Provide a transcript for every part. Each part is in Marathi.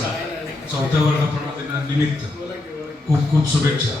शाम्सला चौथ्या वर्धापनादिनानिमित्त खूप खूप शुभेच्छा.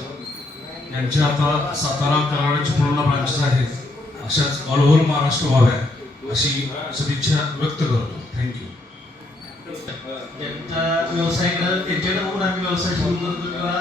यांच्या आता सातारा कराडाची पूर्ण ब्रांचेस आहेत. अशाच ऑल ओव्हर महाराष्ट्र व्हाव्या अशी सदिच्छा व्यक्त करतो. थँक्यू त्यांच्या व्यवसायाकडे त्यांच्याकडे बघून आम्ही व्यवसाय सुरू करतो किंवा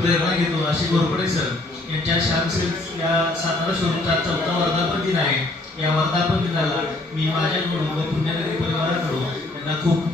प्रेरणा घेतो अशी घोरपडे सर. यांच्या श्याम सेल्स या सातारा शोरूमचा चौथा वर्धापन दिन आहे. या वर्धापन दिनाला मी माझ्याकडून व पुण्यनगरी परिवाराकडून त्यांना खूप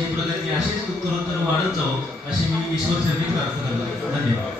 त्यांची प्रगती अशीच उत्तरोत्तर वाढत जावो अशी मी ईश्वर चरणी प्रार्थना करतो. धन्यवाद.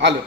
आलो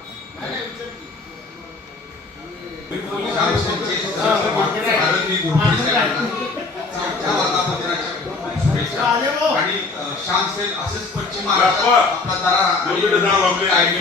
आणि श्याम सेल असेच पश्चिम आपला दरारा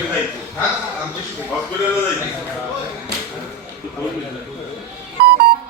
जायचे. हॉस्पिटलला जायचे.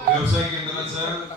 व्यवसाय केंद्राचा हा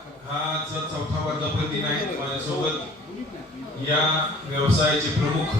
चौथा वर्धापन दिन आहे माझ्यासोबत या व्यवसायाचे प्रमुख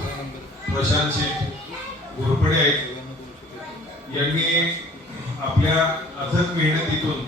प्रशांत शेठ घोरपडे आहेत. यांनी आपल्या अथक मेहनतीतून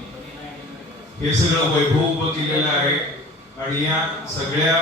हे सगळं वैभव उभं केलेलं आहे. आणि या सगळ्या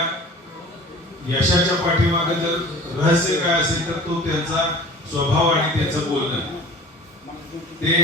यशाच्या पाठीमागे जर रहस्य काय असेल तर तो त्यांचा स्वभाव आणि त्याचं बोलणं. ते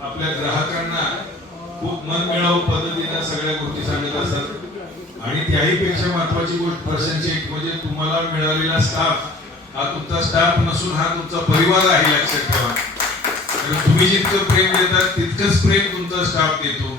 आपल्या ग्राहकांना खूप मनमिळावू पद्धतीने सगळ्या गोष्टी सांगत असतात. आणि त्याही पेक्षा महत्वाची गोष्ट प्रशंसित म्हणजे तुम्हाला मिळालेला स्टाफ हा तुमचा स्टाफ नसून हा तुमचा परिवार आहे लक्षात ठेवा. तर तुम्ही जितकं प्रेम देतात तितकंच प्रेम तुमचा स्टाफ देतो.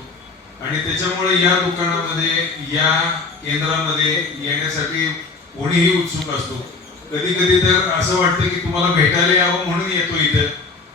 आणि त्याच्यामुळे या दुकानामध्ये या केंद्रामध्ये येण्यासाठी कोणीही उत्सुक असतो. कधी कधी तर असं वाटतं की तुम्हाला भेटायला यावं म्हणून येतो इथं.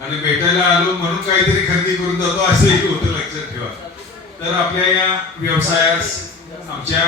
आणि भेटायला आलो म्हणून काहीतरी खरेदी करून जातो असंही होतं लक्षात ठेवा. तर आपल्या या व्यवसायास आमच्या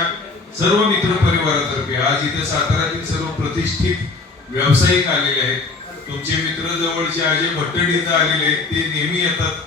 सर्व मित्र परिवारातर्फे आज इथे साताऱ्यातील सर्व प्रतिष्ठित व्यावसायिक आलेले आहेत. तुमचे मित्र जवळचे अजय भट्टड इथं आलेले आहेत. ते नेहमी येतात.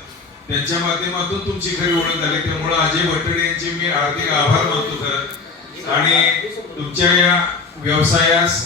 त्यांच्या माध्यमातून तुमची खरी ओळख झाली. त्यामुळे अजय भट्टडे यांचे मी हार्दिक आभार मानतो खरं. आणि तुमच्या या व्यवसायास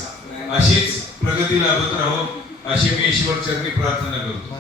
अशीच प्रगती लाभत राहो अशी मी ईश्वर चरणी प्रार्थना करतो.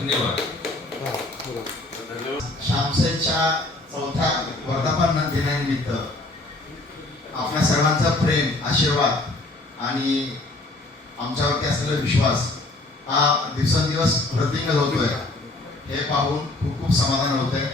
धन्यवाद. शामसेच्या चौथ्या वर्धापन दिनानिमित्त आपल्या सर्वांचा प्रेम आशीर्वाद आणि आमच्यावरती असलेला विश्वास हा दिवसेंदिवस वृद्धिंगत होतोय. हे पाहून खूप खूप समाधान होतंय.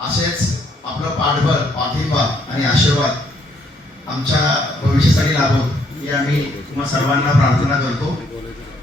असेच आपलं पाठबळ पाठिंबा आणि आशीर्वाद आमच्या भविष्यासाठी लाभो ही आम्ही तुम्हा सर्वांना प्रार्थना करतो.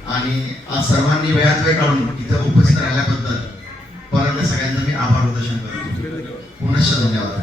आणि आज सर्वांनी वेळात वेळ काढून इथं उपस्थित राहिल्याबद्दल मी आभार प्रदर्शन करतो पुनश्च धन्यवाद